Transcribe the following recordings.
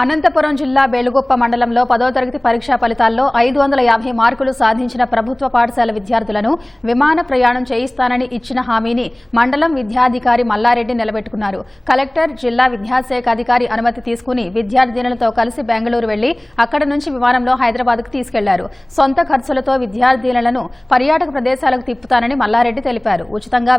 అనంతపురం జిల్లా బేలుగొప్ప మండలంలో పదో తరగతి పరీక్షా ఫలితాల్లో ఐదు వందల యాభై మార్కులు సాధించిన ప్రభుత్వ పాఠశాల విద్యార్థులను విమాన ప్రయాణం చేయిస్తానని ఇచ్చిన హామీని మండలం విద్యాధికారి మల్లారెడ్డి నిలబెట్టుకున్నారు. కలెక్టర్ జిల్లా విద్యాశాఖ అధికారి అనుమతి తీసుకుని విద్యార్థినులతో కలిసి బెంగళూరు వెళ్ళి అక్కడ నుంచి విమానంలో హైదరాబాద్కు తీసుకెళ్ళారు. సొంత ఖర్చులతో విద్యార్థినులను పర్యాటక ప్రదేశాలకు తిప్పుతానని మల్లారెడ్డి తెలిపారు. ఉచితంగా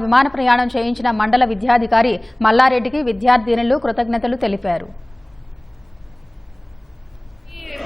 విమాన ప్రయాణం చేయించిన మండల విద్యాధికారి మల్లారెడ్డికి విద్యార్థినులు కృతజ్ఞతలు తెలిపారు.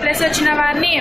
ప్లస్ వచ్చిన వారిని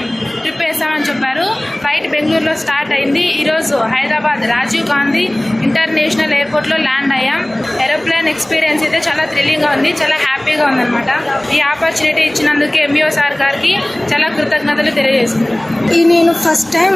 ట్రిప్ వేస్తామని చెప్పారు. ఫ్లైట్ బెంగళూరులో స్టార్ట్ అయింది. ఈరోజు హైదరాబాద్ రాజీవ్ గాంధీ ఇంటర్నేషనల్ ఎయిర్పోర్ట్లో ల్యాండ్ అయ్యాం. ఏరోప్లేన్ ఎక్స్పీరియన్స్ అయితే చాలా థ్రిల్లింగ్గా ఉంది చాలా హ్యాపీగా ఉందన్నమాట. ఈ ఆపర్చునిటీ ఇచ్చినందుకు ఎంఈఓ సార్ గారికి చాలా కృతజ్ఞతలు తెలియజేస్తున్నాను ఈ నేను ఫస్ట్ టైం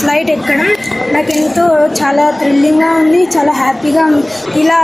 ఫ్లైట్ ఎక్కడం. నాకు ఎంతో చాలా థ్రిల్లింగ్గా ఉంది చాలా హ్యాపీగా ఉంది. ఇలా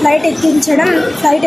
ఫ్లైట్ ఎక్కించడం ఫ్లైట్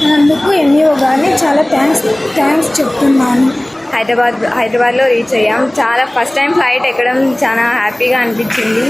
ఎక్కించినందుకు ఎంఈఓ గారిని చాలా థ్యాంక్స్ థ్యాంక్స్ చెప్తున్నాను. హైదరాబాద్ హైదరాబాద్లో రీచ్ అయ్యాం. చాలా ఫస్ట్ టైం ఫ్లైట్ ఎక్కడం చాలా హ్యాపీగా అనిపించింది.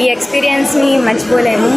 ఈ ఎక్స్పీరియన్స్ని మర్చిపోలేము.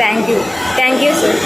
Thank you thank you sir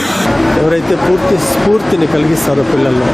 ఎవరైతే పూర్తి స్ఫూర్తిని కలిగిస్తారో పిల్లల్లో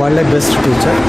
వాళ్ళే బెస్ట్ టీచర్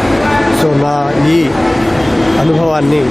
సో నా ఈ అనుభవాన్ని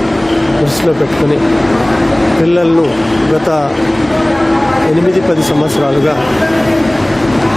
దృష్టిలో పెట్టుకుని పిల్లలను గత ఎనిమిది పది సంవత్సరాలుగా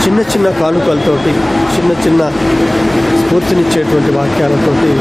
చిన్న చిన్న కానుకలతోటి చిన్న చిన్న స్ఫూర్తినిచ్చేటువంటి వాక్యాలతోటి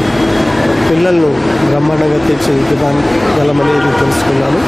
పిల్లలను బ్రహ్మాండంగా తీర్చిదిద్దగలమనేది తెలుసుకున్నాను.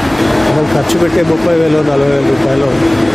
మనం ఖర్చు పెట్టే ముప్పై వేలు నలభై వేల రూపాయలు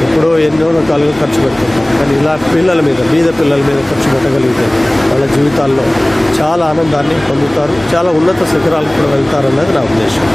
ఎప్పుడో ఎన్నో రకాలుగా ఖర్చు పెడుతుంటాం. కానీ ఇలా పిల్లల మీద బీద పిల్లల మీద ఖర్చు పెట్టగలిగితే వాళ్ళ జీవితాల్లో చాలా ఆనందాన్ని పొందుతారు చాలా ఉన్నత శిఖరాలకు కూడా వెళ్తారన్నది నా ఉద్దేశం.